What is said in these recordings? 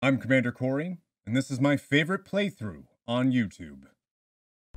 I'm Commander Corey, and this is my favorite playthrough on YouTube.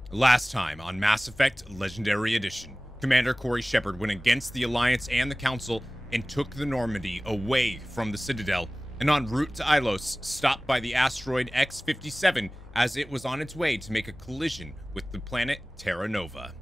Last time on Mass Effect Legendary Edition, Commander Corey Shepard went against the Alliance and the Council and took the Normandy away from the Citadel, and en route to Ilos, stopped by the asteroid X-57 as it was on its way to make a collision with the planet Terra Nova.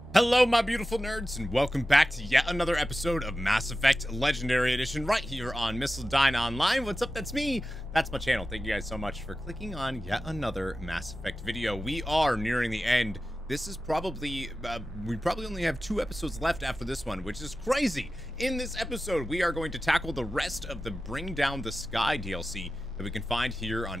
Hello, my beautiful nerds, and welcome back to yet another episode of Mass Effect Legendary Edition right here on Missildine Online. What's up? That's me. That's my channel. Thank you guys so much for clicking on yet another Mass Effect video. We are nearing the end. This is probably, uh, we probably only have two episodes left after this one, which is crazy. In this episode, we are going to tackle the rest of the Bring Down the Sky DLC that we can find here on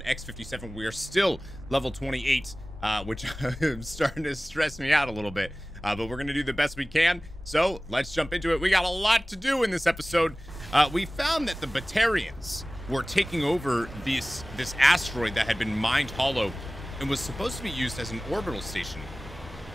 X57. We are still level 28, uh, which is starting to stress me out a little bit uh, but we're going to do the best we can. So let's jump into it. We got a lot to do in this episode. Uh, we found that the Batarians were taking over this, this asteroid that had been mined hollow and was supposed to be used as an orbital station.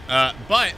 Uh, but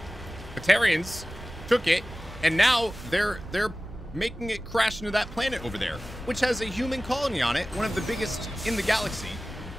Batarians took it, and now they're they're making it crash into that planet over there, which has a human colony on it, one of the biggest in the galaxy,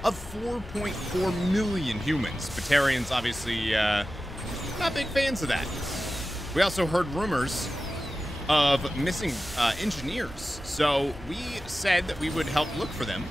of 4.4 million humans. Batarians obviously uh, not big fans of that. We also heard rumors of missing uh, engineers. So we said that we would help look for them.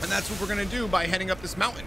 And that's what we're going to do by heading up this mountain.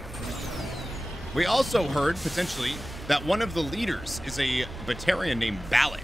We also heard, potentially, that one of the leaders is a Batarian named Balak.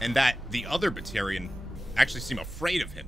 And that the other Batarian actually seem afraid of him.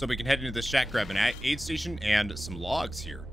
So we can head into the shack, grab an aid station, and some logs here.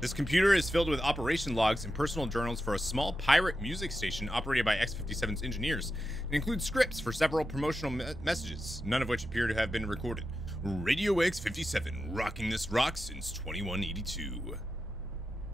This computer is filled with operation logs and personal journals for a small pirate music station operated by X-57's engineers. It includes scripts for several promotional me messages, none of which appear to have been recorded. Radio X-57, rocking this rock since 2182.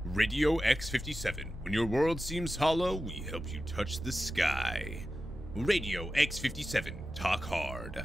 Radio X-57, when your world seems hollow, we help you touch the sky. Radio X-57, talk hard.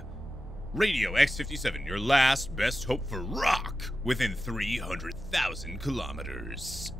Radio X-57, your last best hope for rock within 300,000 kilometers.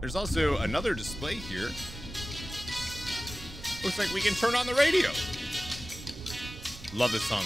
There's also another display here. Looks like we can turn on the radio. Love this song.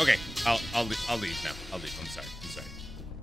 Okay, I'll I'll I'll leave now. I'll leave. I'm sorry. I'm sorry.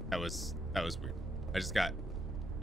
That was that was weird. I just got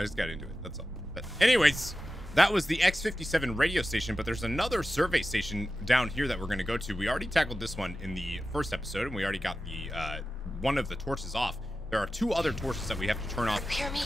I just got into it. That's all. But anyways, that was the X-57 radio station, but there's another survey station down here that we're going to go to. We already tackled this one in the first episode, and we already got the uh, one of the torches off. There are two other torches that we have to turn off. You hear me?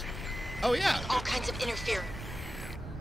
Oh, yeah. All kinds of interference.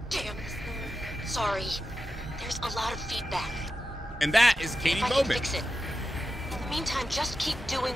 Damn. Sorry. There's a lot of feedback. And that is Katie if I Bowman. Can fix it. In the meantime, just keep doing...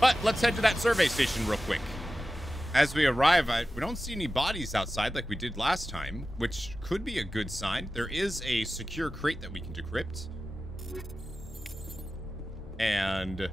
But let's head to that survey station real quick. As we arrive, I, we don't see any bodies outside like we did last time, which could be a good sign. There is a secure crate that we can decrypt. And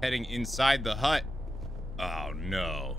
heading inside the hut. Oh, no.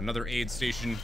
Another aid station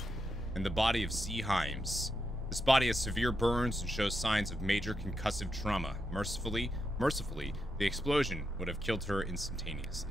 and the body of. Himes. This body has severe burns and shows signs of major concussive trauma. Mercifully, mercifully, the explosion would have killed her instantaneously.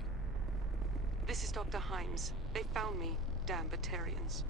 This is Dr. Himes. They found me, damn Batarians.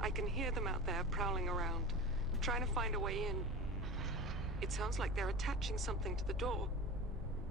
I can hear them out there prowling around, trying to find a way in. It sounds like they're attaching something to the door.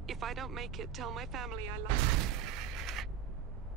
If I don't make it, tell my family I love.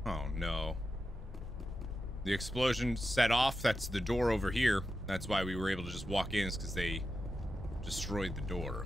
Oh no. The explosion set off. That's the door over here. That's why we were able to just walk in, is because they destroyed the door.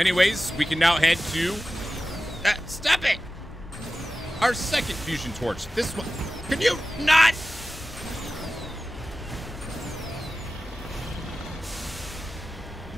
Anyways, we can now head to... Uh, stop it! Our second fusion torch. This one. Can you not?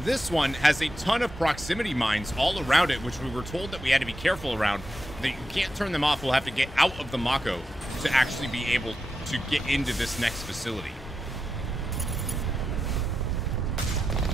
This one has a ton of proximity mines all around it, which we were told that we had to be careful around. That you can't turn them off. We'll have to get out of the Mako to actually be able to get into this next facility.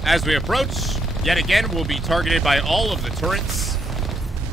As we approach, yet again, we'll be targeted by all of the turrets,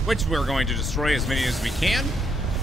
which we're going to destroy as many as we can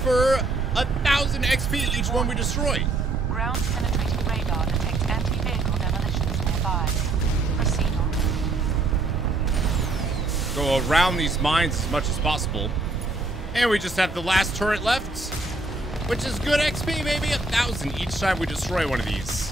for a thousand XP each one we destroy. Ground penetrating radar detects anti-vehicle demolitions nearby. Proceed on. Go around these mines as much as possible. And we just have the last turret left. which is good XP, maybe A thousand each time we destroy one of these.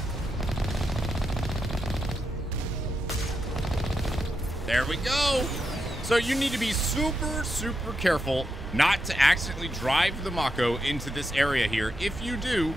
There we go. So you need to be super, super careful not to accidentally drive the Mako into this area here. If you do,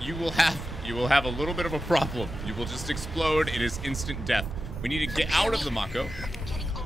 you will have you will have a little bit of a problem. You will just explode. It is instant death. We need to get out of the Mako.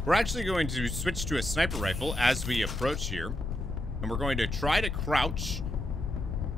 We're actually going to switch to a sniper rifle as we approach here. And we're going to try to crouch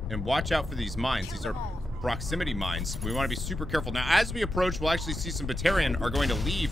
and watch out for these mines. These are proximity mines. We want to be super careful. Now, as we approach, we'll actually see some Batarian are going to leave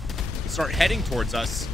start heading towards us.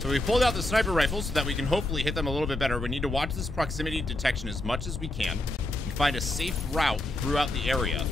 So we pulled out the sniper rifle so that we can hopefully hit them a little bit better. We need to watch this proximity detection as much as we can and find a safe route throughout the area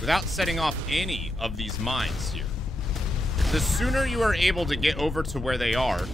without setting off any of these mines here. The sooner you are able to get over to where they are,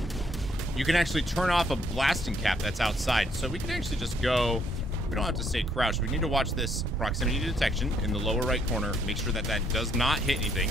you can actually turn off a blasting cap that's outside. So we can actually just go, we don't have to stay crouched. We need to watch this proximity detection in the lower right corner. Make sure that that does not hit anything.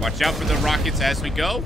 Watch out for the rockets as we go.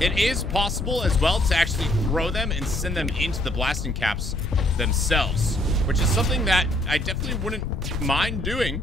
It is possible as well to actually throw them and send them into the blasting caps themselves, which is something that I definitely wouldn't mind doing.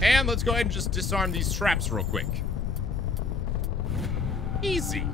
And let's go ahead and just disarm these traps real quick. Easy.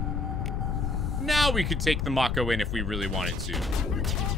Now we could take the Mako in if we really wanted to.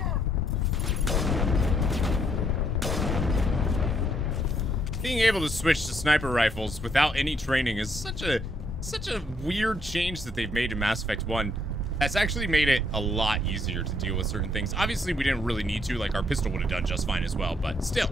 Being able to switch to sniper rifles without any training is such a such a weird change that they've made in Mass Effect 1. That's actually made it a lot easier to deal with certain things. Obviously, we didn't really need to, like our pistol would have done just fine as well, but still.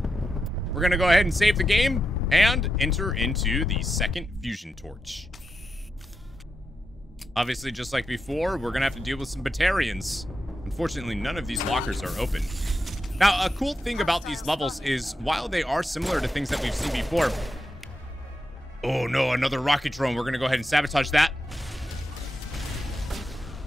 We're gonna go ahead and save the game and enter into the second fusion torch. Obviously, just like before, we're gonna have to deal with some Batarians. Unfortunately, none of these lockers are open. Now, a cool thing about these levels is while they are similar to things that we've seen before, Oh no, another rocket drone. We're gonna go ahead and sabotage that.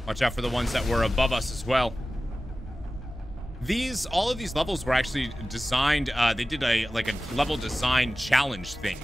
Watch out for the ones that were above us as well. These, all of these levels were actually designed, uh, they did a, like a level design challenge thing.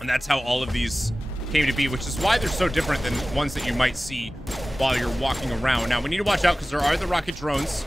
And that's how all of these came to be, which is why they're so different than ones that you might see while you're walking around. Now, we need to watch out because there are the rocket drones.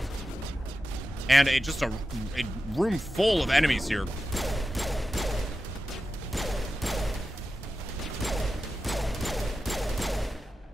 And a, just a, a room full of enemies here.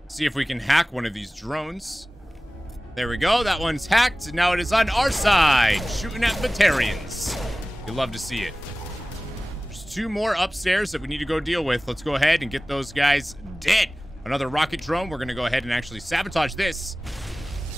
See if we can hack one of these drones. There we go. That one's hacked. Now it is on our side, shooting at Batarians. You'll love to see it. There's two more upstairs that we need to go deal with. Let's go ahead and get those guys dead. Another rocket drone. We're going to go ahead and actually sabotage this.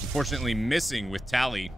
Unfortunately, missing with Tali.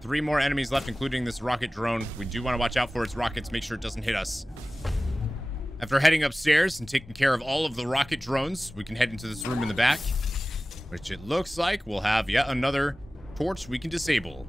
Three more enemies left, including this rocket drone. We do want to watch out for its rockets. Make sure it doesn't hit us. After heading upstairs and taking care of all of the rocket drones, we can head into this room in the back, which it looks like we'll have yet another torch we can disable.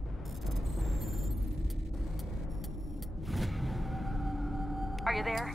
Are you there?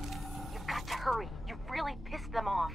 You've got to hurry. You've really pissed them off.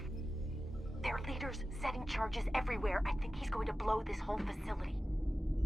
Their leader's setting charges everywhere. I think he's going to blow this whole facility.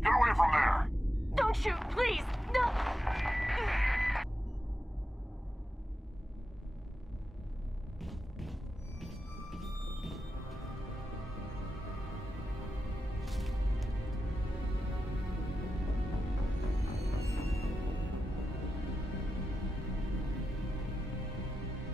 Get away from there! Don't shoot, please! No!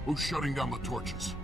Who's shutting down the torches?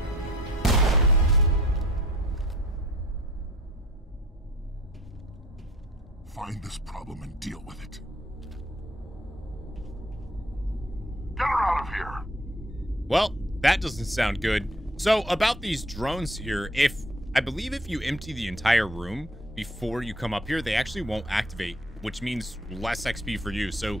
Sound good. So, about these drones here, if I believe if you empty the entire room before you come up here, they actually won't activate, which means less XP for you. So,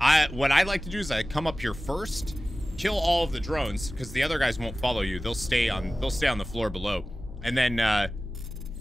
I what I like to do is I come up here first, kill all of the drones because the other guys won't follow you. They'll stay on they'll stay on the floor below, and then uh,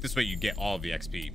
this way you get all of the XP.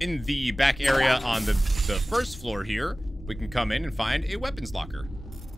In the back area on the the first floor here, we can come in and find a weapons locker.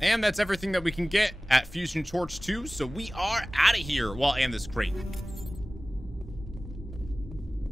And that's everything that we can get at Fusion Torch 2. So we are out of here. Well, and this crate.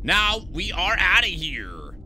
Now we are out of here.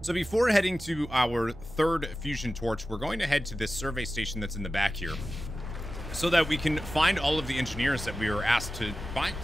So before heading to our third fusion torch, we're going to head to this survey station that's in the back here so that we can find all of the engineers that we were asked to find.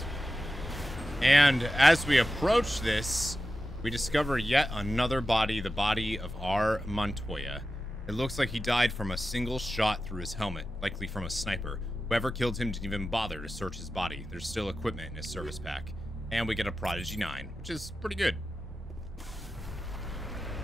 And as we approach this, we discover yet another body, the body of R. Montoya. It looks like he died from a single shot through his helmet, likely from a sniper. Whoever killed him didn't even bother to search his body. There's still equipment in his service pack. And we get a Prodigy 9, which is pretty good.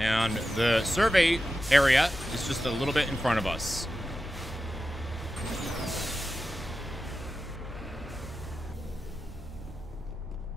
And the survey area is just a little bit in front of us.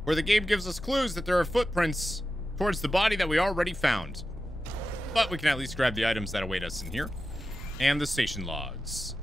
Where the game gives us clues that there are footprints towards the body that we already found. But we can at least grab the items that await us in here. And the station logs.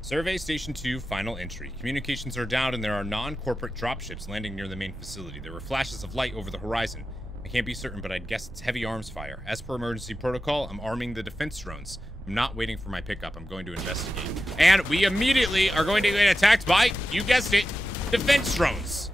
Survey Station 2, final entry. Communications are down and there are non-corporate dropships landing near the main facility. There were flashes of light over the horizon. I can't be certain, but I'd guess it's heavy arms fire. As per emergency protocol, I'm arming the defense drones. I'm not waiting for my pickup. I'm going to investigate. And we immediately are going to get attacked by, you guessed it, defense drones.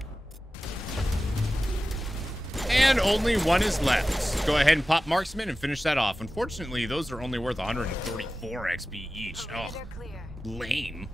And only one is left. Go ahead and pop marksman and finish that off. Unfortunately, those are only worth 134 XP each. Oh, lame.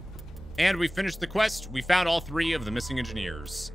And we finished the quest. We found all three of the missing engineers.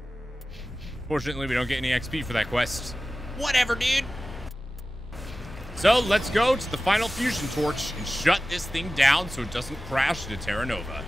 Fortunately, we don't get any XP for that quest. Whatever, dude. So let's go to the final fusion torch and shut this thing down so it doesn't crash into Terra Nova.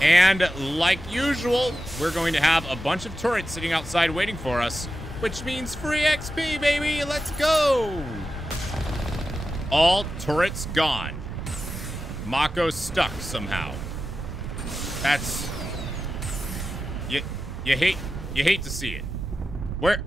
And like usual, we're going to have a bunch of turrets sitting outside waiting for us, which means free XP, baby. Let's go. All turrets gone. Mako stuck somehow. That's you. You hate. You hate to see it. Where?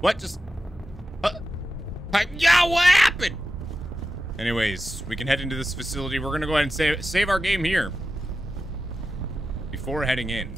What just? Uh, yeah, what happened? Anyways, we can head into this facility. We're gonna go ahead and save save our game here before heading in.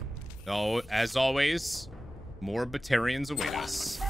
Though, as always, more Batarians await us.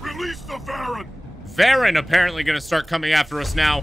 Release the Varren! Varren apparently gonna start coming after us now.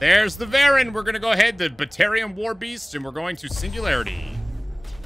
There's the Varren. We're gonna go ahead, the Batarian War Beast, and we're going to Singularity.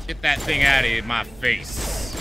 Get that thing out of my face.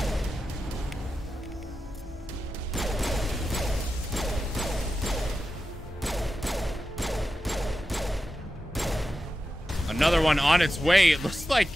Another one on its way. It looks like...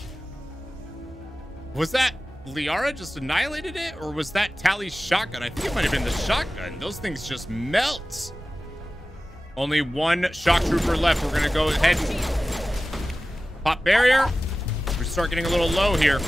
Was that Liara just annihilated it? Or was that Tali's shotgun? I think it might have been the shotgun. Those things just melt. Only one shock trooper left. We're going to go ahead and pop barrier. We start getting a little low here.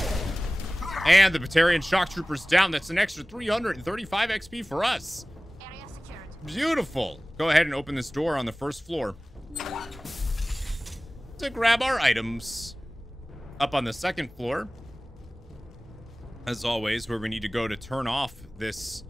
And the Batarian shock trooper's down. That's an extra 335 XP for us. Beautiful. Go ahead and open this door on the first floor to grab our items. Up on the second floor, as always, where we need to go to turn off this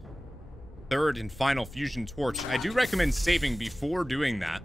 third and final fusion torch. I do recommend saving before doing that.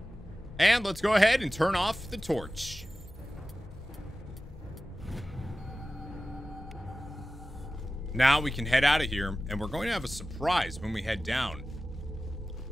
And let's go ahead and turn off the torch. Now we can head out of here, and we're going to have a surprise when we head down.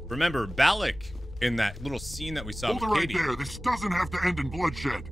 Remember, Balak in that little scene that we saw Hold it with right Katie. there. This doesn't have to end in bloodshed.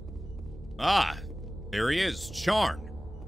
Ah, there he is, Charn.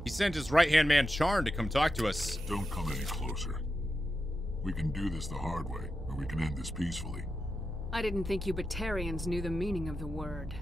He sent his right-hand man Charn to come talk to us. Don't come any closer. We can do this the hard way, or we can end this peacefully. I didn't think you Batarians knew the meaning of the word.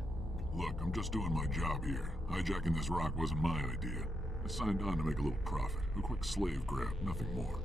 Look, I'm just doing my job here. Hijacking this rock wasn't my idea. I signed on to make a little profit. A quick slave grab, nothing more.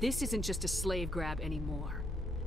This isn't just a slave grab anymore.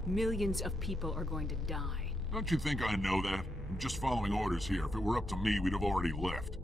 Millions of people are going to die. Don't you think I know that? I'm just following orders here. If it were up to me, we'd have already left.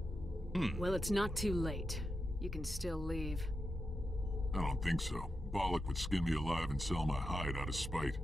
Hmm. Well, it's not too late. You can still leave. I don't think so. Balak would skin me alive and sell my hide out of spite.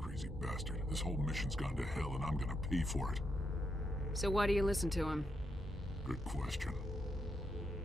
Crazy bastard. This whole mission's gone to hell and I'm gonna pay for it. So why do you listen to him? Good question.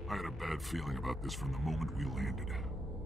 I had a bad feeling about this from the moment we landed.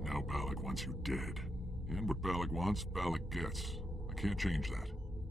Now Balak wants you dead. And what Balak wants, Balak gets. I can't change that.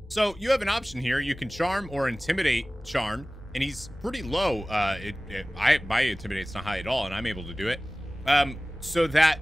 So you have an option here. You can charm or intimidate Charn, and he's pretty low. Uh, it, it, I my intimidate's not high at all, and I'm able to do it. Um, so that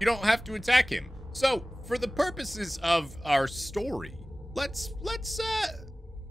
you don't have to attack him. So, for the purposes of our story, let's let's uh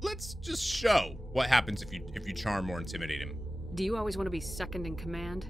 let's just show what happens if you if you charm or intimidate him. Do you always want to be second in command?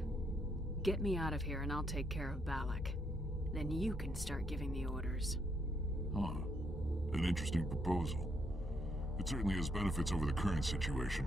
Get me out of here and I'll take care of Balak. Then you can start giving the orders. Huh. An interesting proposal. It certainly has benefits over the current situation.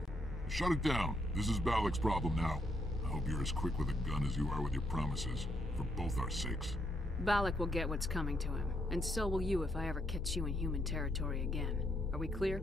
Shut it down. This is Balak's problem now. I hope you're as quick with a gun as you are with your promises, for both our sakes. Balak will get what's coming to him, and so will you if I ever catch you in human territory again. Are we clear?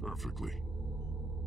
Perfectly.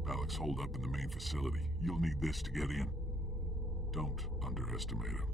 Balak's holed up in the main facility. You'll need this to get in. Don't underestimate him.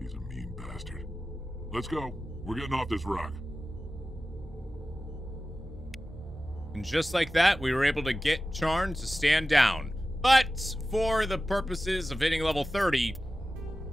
He's a mean bastard. Let's go. We're getting off this rock. And just like that, we were able to get Charn to stand down. But for the purposes of hitting level 30,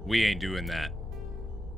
we ain't doing that.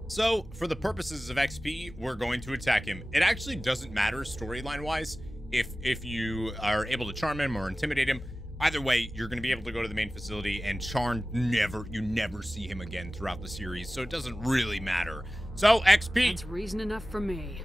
So, for the purposes of XP, we're going to attack him. It actually doesn't matter storyline-wise if if you are able to charm him or intimidate him. Either way, you're going to be able to go to the main facility and Charn never, you never see him again throughout the series. So it doesn't really matter. So, XP. That's reason enough for me.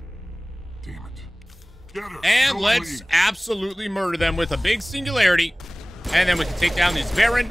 Damn it. Get her. And No let's leave. absolutely murder them with a big singularity. And then we can take down this Baron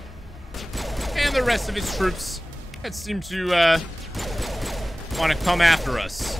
and the rest of his troops that seem to uh, want to come after us.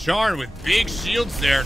Charn with big shields there.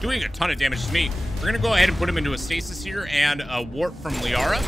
Doing a ton of damage to me. We're going to go ahead and put him into a stasis here and a warp from Liara.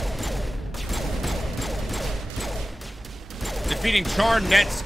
Defeating Charn nets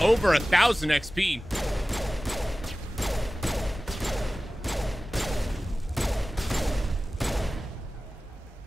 over a thousand XP.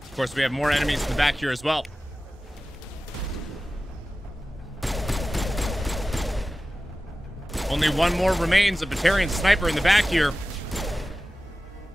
Of course, we have more enemies in the back here as well. Only one more remains, a Batarian sniper in the back here.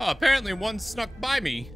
Oh, apparently one snuck by me.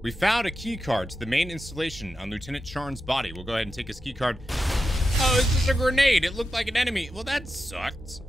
We found a key card to the main installation on Lieutenant Charn's body. We'll go ahead and take his key card. Oh, it's just a grenade. It looked like an enemy. Well, that sucked.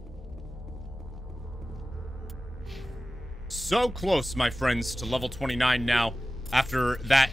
So close, my friends, to level 29 now. After that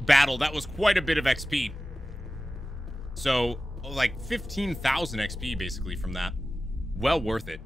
battle, that was quite a bit of XP. So, Oh, like 15,000 XP basically from that. Well worth it.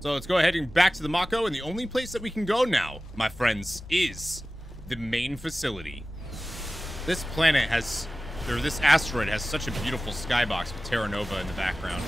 So let's go ahead and back to the Mako, and the only place that we can go now, my friends, is the main facility. This planet has, or this asteroid has such a beautiful skybox with Terra Nova in the background.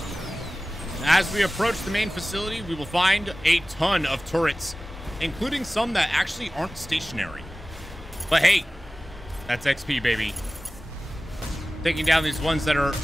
As we approach the main facility, we will find a ton of turrets, including some that actually aren't stationary. But hey, that's XP, baby. Taking down these ones that are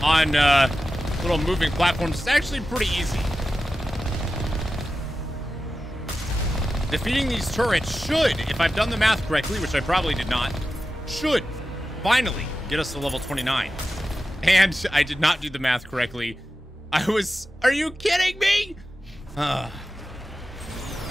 on uh, little moving platforms is actually pretty easy. Defeating these turrets should, if I've done the math correctly, which I probably did not, should finally get us to level 29. And I did not do the math correctly. I was, are you kidding me?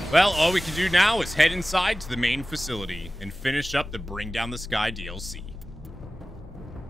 Well, all we can do now is head inside to the main facility and finish up the Bring Down the Sky DLC.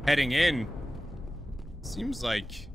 Heading in, seems like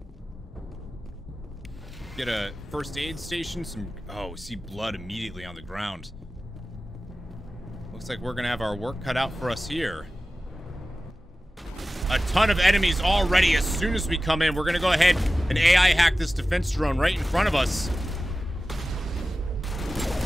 get a first aid station, some, oh, see blood immediately on the ground. Looks like we're gonna have our work cut out for us here. A ton of enemies already as soon as we come in. We're gonna go ahead and AI hack this defense drone right in front of us.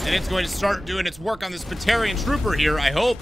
And it's going to start doing its work on this Batarian trooper here, I hope.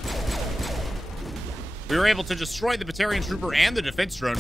We were able to destroy the Batarian trooper and the defense drone.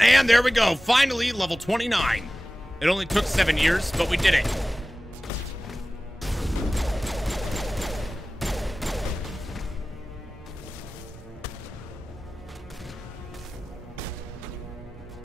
And there we go. Finally, level 29. It only took seven years, but we did it.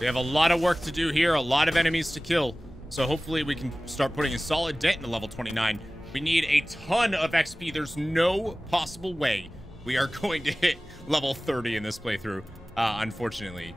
We have a lot of work to do here, a lot of enemies to kill. So hopefully we can start putting a solid dent into level 29. We need a ton of XP. There's no possible way we are going to hit level 30 in this playthrough, uh, unfortunately.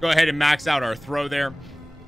Go ahead and max out our throw there.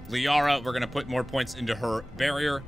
Liara, we're going to put more points into her barrier.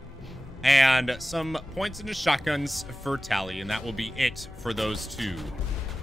And some points into shotguns for Tali. And that will be it for those two.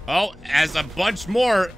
Oh, as a bunch more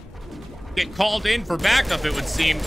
get called in for backup, it would seem.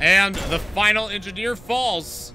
And the final engineer falls.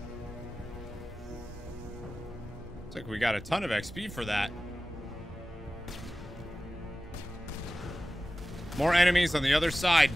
Looks like we got a ton of XP for that. More enemies on the other side.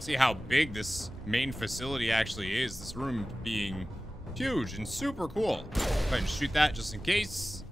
See how big this main facility actually is. This room being huge and super cool. Go ahead and shoot that just in case.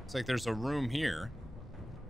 Looks like there's a room here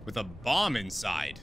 with a bomb inside.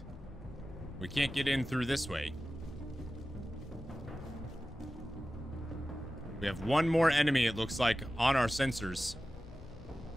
We can't get in through this way. We have one more enemy, it looks like, on our sensors.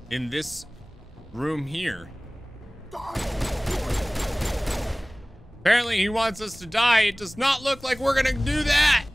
In this room here. Apparently he wants us to die. It does not look like we're gonna do that.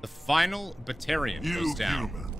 The final Batarian You goes down. humans.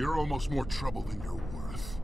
You're almost more trouble than you're worth.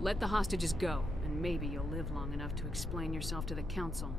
Let the hostages go, and maybe you'll live long enough to explain yourself to the Council.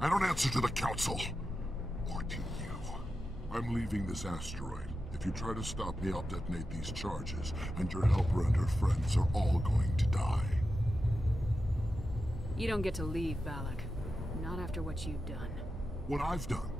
I don't answer to the Council. Or to you. I'm leaving this asteroid. If you try to stop me, I'll detonate these charges, and your helper and her friends are all going to die. You don't get to leave, Balak. Not after what you've done. What I've done.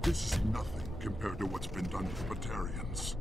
This is nothing compared to what's been done to the Batarians.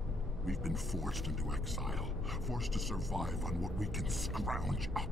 We've been forced into exile, forced to survive on what we can scrounge up.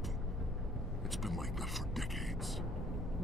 It's been like that for decades.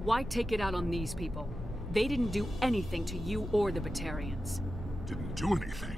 Why take it out on these people? They didn't do anything to you or the Batarians. Didn't do anything.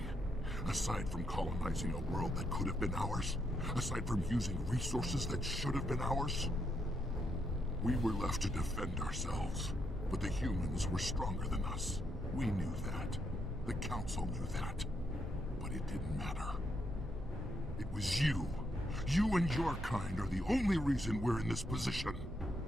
Aside from colonizing a world that could have been ours. Aside from using resources that should have been ours. We were left to defend ourselves. But the humans were stronger than us. We knew that. The Council knew that. But it didn't matter. It was you. You and your kind are the only reason we're in this position.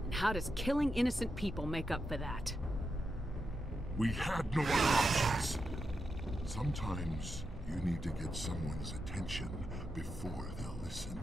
And how does killing innocent people make up for that? We had no other options. Sometimes you need to get someone's attention before they'll listen.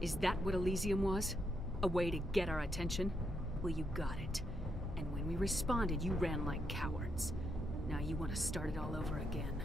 Is that what Elysium was? A way to get our attention? Well, you got it. And when we responded, you ran like cowards. Now you want to start it all over again.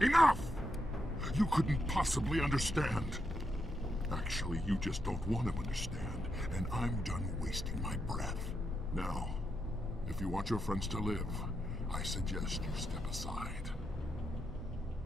Enough! You couldn't possibly understand. Actually, you just don't want to understand, and I'm done wasting my breath. Now, if you want your friends to live, I suggest you step aside.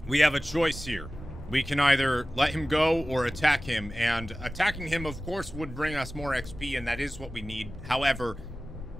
We have a choice here. We can either let him go or attack him, and attacking him, of course, would bring us more XP, and that is what we need. However,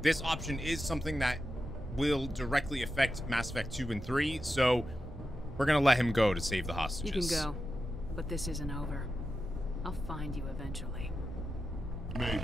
this option is something that will directly affect Mass Effect 2 and 3, so we're gonna let him go to save the hostages. You can go. But this isn't over. I'll find you eventually. Maybe.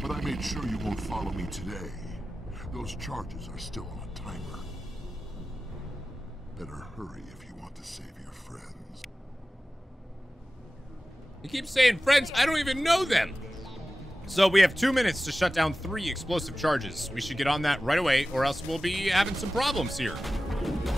But I made sure you won't follow me today. Those charges are still on a timer. Better hurry if you want to save your friends. He keeps saying friends, I don't even know them. So we have two minutes to shut down three explosive charges. We should get on that right away, or else we'll be having some problems here.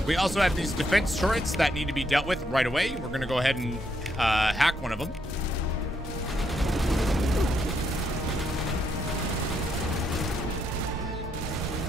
We also have these defense turrets that need to be dealt with right away. We're gonna go ahead and uh, hack one of them.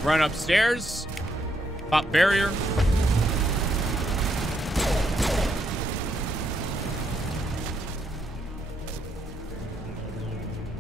Run upstairs. Pop barrier.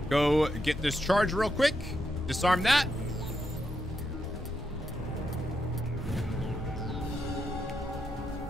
Go get this charge real quick. Disarm that.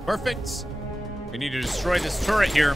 Perfect. We need to destroy this turret here.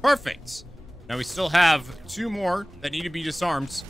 Perfect. Now we still have two more that need to be disarmed.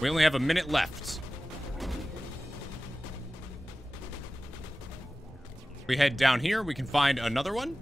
We only have a minute left. We head down here. We can find another one.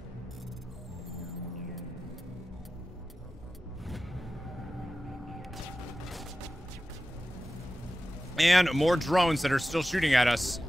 And more drones that are still shooting at us.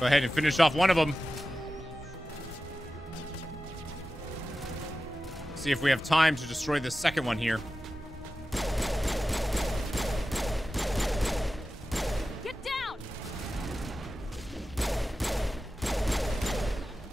Go ahead and finish off one of them. See if we have time to destroy the second one here.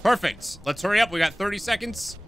Perfect. Let's hurry up. We got 30 seconds.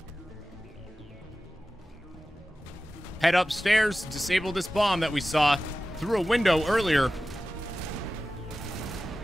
Head upstairs, disable this bomb that we saw through a window earlier.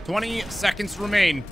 20 seconds remain.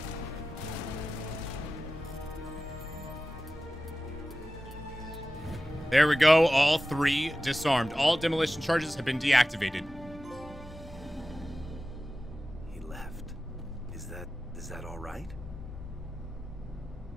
There we go. All three disarmed. All demolition charges have been deactivated.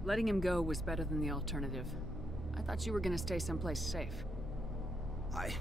Letting him go was better than the alternative. I thought you were gonna stay someplace safe. I...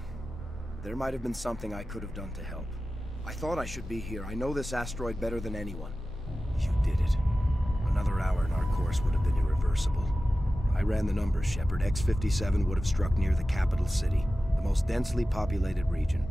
There might have been something I could have done to help. I thought I should be here. I know this asteroid better than anyone. You did it. Another hour and our course would have been irreversible. I ran the numbers, Shepard. X-57 would have struck near the capital city, the most densely populated region.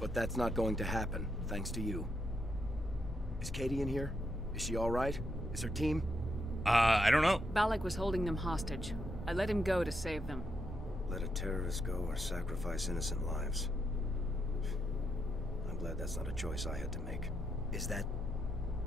But that's not going to happen, thanks to you. Is Katie in here? Is she all right? Is her team? Uh, I don't know. Balak was holding them hostage. I let him go to save them. Let a terrorist go or sacrifice innocent lives. I'm glad that's not a choice I had to make. Is that...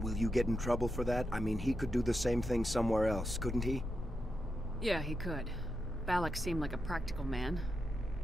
Will you get in trouble for that? I mean, he could do the same thing somewhere else, couldn't he? Yeah, he could. Balak seemed like a practical man.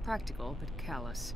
Practical, but callous.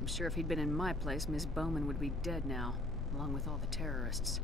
I'm sure if he'd been in my place, Miss Bowman would be dead now, along with all the terrorists.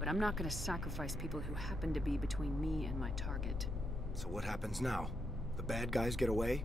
But I'm not gonna sacrifice people who happen to be between me and my target. So what happens now? The bad guys get away?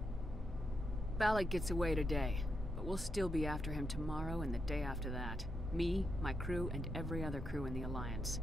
Balak gets away today, but we'll still be after him tomorrow and the day after that. Me, my crew, and every other crew in the Alliance.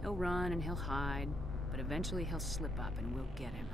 He'll run and he'll hide, but eventually he'll slip up and we'll get him.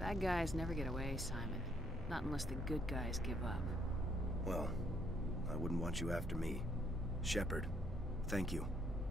Bad guys never get away, Simon. Not unless the good guys give up. Well, I wouldn't want you after me. Shepard, thank you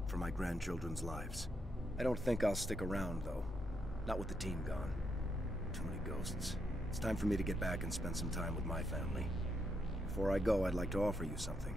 for my grandchildren's lives. I don't think I'll stick around, though. Not with the team gone. Too many ghosts. It's time for me to get back and spend some time with my family. Before I go, I'd like to offer you something.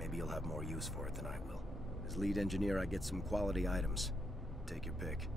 Maybe you'll have more use for it than I will. As lead engineer, I get some quality items. Take your pick.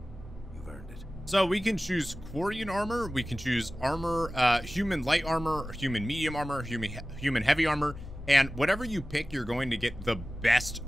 You've earned it. So we can choose Quarian armor, we can choose armor, uh, human light armor, human medium armor, human human heavy armor, and whatever you pick, you're going to get the best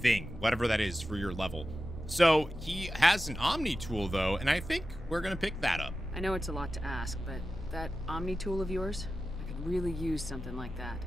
thing, whatever that is for your level. So he has an Omni tool though, and I think we're gonna pick that up. I know it's a lot to ask, but that Omni tool of yours, I could really use something like that.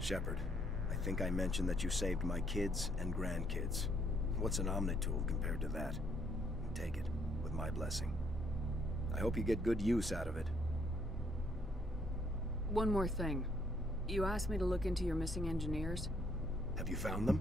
Shepard, I think I mentioned that you saved my kids and grandkids. What's an Omni tool compared to that? Take it, with my blessing. I hope you get good use out of it. One more thing. You asked me to look into your missing engineers? Have you found them?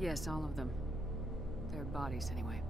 Yes, all of them. Their bodies, anyway.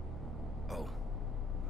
Oh.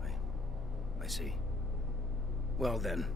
I... I see. Well then,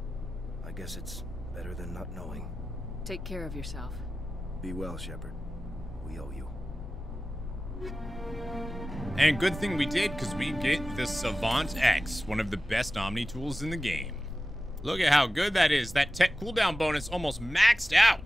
I guess it's better than not knowing. Take care of yourself. Be well, Shepard. We owe you. And good thing we did, because we get the Savant X, one of the best Omni tools in the game. Look at how good that is. That tech cooldown bonus almost maxed out.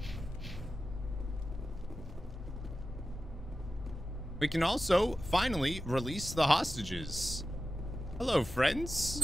We can also finally release the hostages. Hello, friends.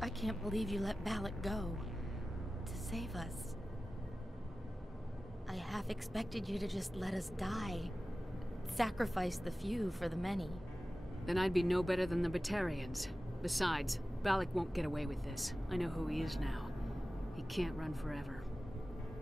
I can't believe you let Balak go. To save us. I half expected you to just let us die. Sacrifice the few for the many. Then I'd be no better than the Batarians. Besides, Balak won't get away with this. I know who he is now. He can't run forever.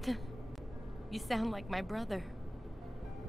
you sound like my brother.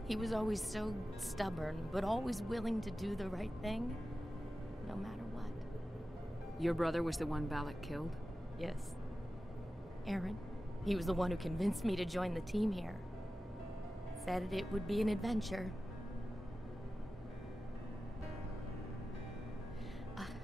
He was always so stubborn, but always willing to do the right thing, no matter what. Your brother was the one Balak killed? Yes. Aaron. He was the one who convinced me to join the team here. Said it would be an adventure.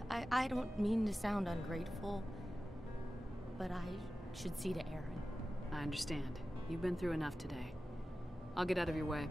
I, I don't mean to sound ungrateful, but I should see to Aaron. I understand. You've been through enough today. I'll get out of your way.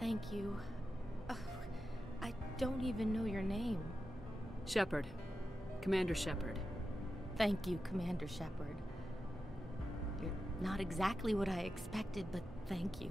Thank you. Oh, I don't even know your name. Shepard. Commander Shepard. Thank you, Commander Shepard. You're not exactly what I expected, but thank you.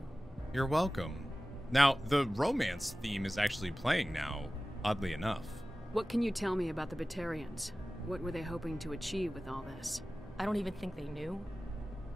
You're welcome. Now, the romance theme is actually playing now, oddly enough. What can you tell me about the Batarians? What were they hoping to achieve with all this? I don't even think they knew.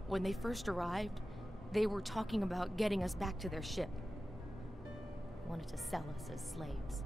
When they first arrived, They were talking about getting us back to their ship. Wanted to sell us as slaves.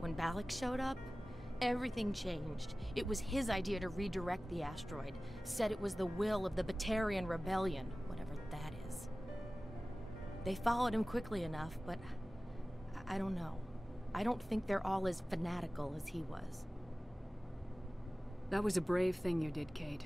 When Balak showed up, everything changed. It was his idea to redirect the asteroid. Said it was the will of the Batarian Rebellion, whatever that is. They followed him quickly enough, but I, don't know. I don't think they're all as fanatical as he was. That was a brave thing you did, Kate.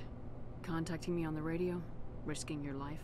Contacting me on the radio, risking your life.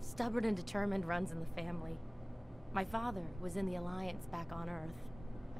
Stubborn and determined runs in the family. My father was in the Alliance back on Earth.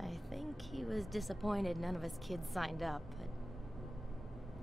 I think he was disappointed none of us kids signed up, but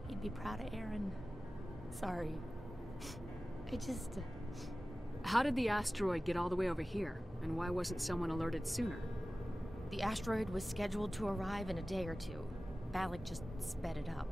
he'd be proud of Aaron. Sorry. I just... Uh, How did the asteroid get all the way over here? And why wasn't someone alerted sooner? The asteroid was scheduled to arrive in a day or two. Balak just sped it up.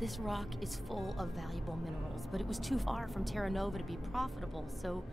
This rock is full of valuable minerals, but it was too far from Terra Nova to be profitable, so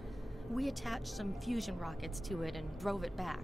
we attached some fusion rockets to it and drove it back.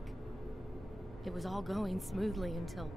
It was all going smoothly until...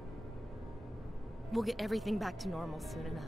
We'll get everything back to normal soon enough.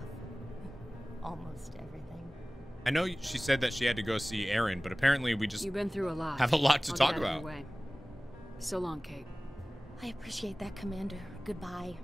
Almost everything. I know she said that she had to go see Aaron, but apparently we just You've been through a lot. have a lot to I'll talk get out of about. way. So long, Kate. I appreciate that, Commander. Goodbye.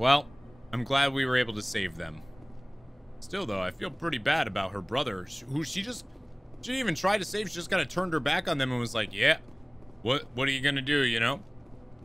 Well, I'm glad we were able to save them. Still, though, I feel pretty bad about her brother, who she just she didn't even try to save. She just kind of turned her back on them and was like, "Yeah, what what are you gonna do?" You know?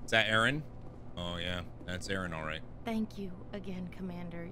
Is that Aaron? Oh yeah, that's Aaron, all right. Thank you again, Commander.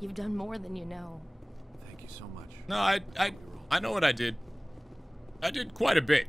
You've done more than you know. Thank you so much. No, I I I know what I did. I did quite a bit.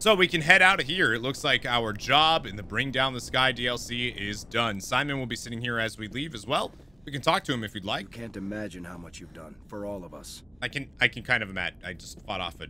So we can head out of here. It looks like our job in the Bring Down the Sky DLC is done. Simon will be sitting here as we leave as well. We can talk to him if you'd like. Can't imagine how much you've done for all of us. I can I can kind of imagine. I just fought off a...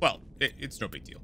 Well, it, it's no big deal.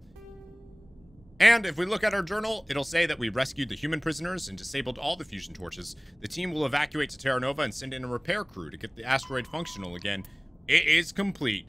And if we look at our journal, it'll say that we rescued the human prisoners and disabled all the fusion torches. The team will evacuate to Terra Nova and send in a repair crew to get the asteroid functional again. It is complete.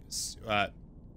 Uh,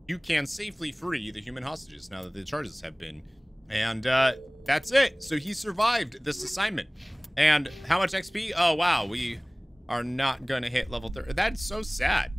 you can safely free the human hostages now that the charges have been. And uh, that's it. So he survived this assignment. And how much XP? Oh, wow. We are not going to hit level 30. That's so sad.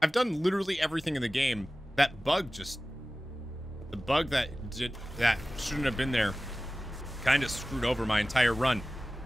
I've done literally everything in the game. That bug just... The bug that did that shouldn't have been there kind of screwed over my entire run.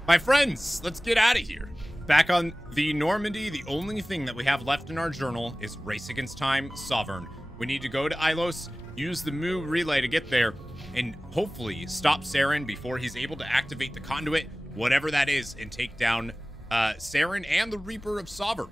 My friends, let's get out of here. Back on the Normandy, the only thing that we have left in our journal is Race Against Time Sovereign. We need to go to Ilos, use the Mu relay to get there, and hopefully stop Saren before he's able to activate the conduit, whatever that is, and take down uh, Saren and the Reaper of Sovereign.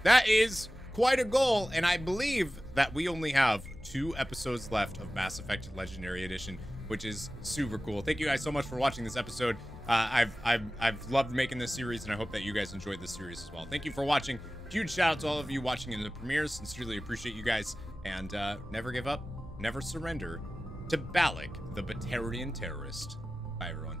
That is quite a goal, and I believe that we only have two episodes left of Mass Effect Legendary Edition, which is super cool. Thank you guys so much for watching this episode. Uh, I've, I've, I've loved making this series, and I hope that you guys enjoyed this series as well. Thank you for watching. Huge shout out to all of you watching in the premieres. Sincerely appreciate you guys, and uh, never give up, never surrender to Balak, the Batarian terrorist. Bye, everyone.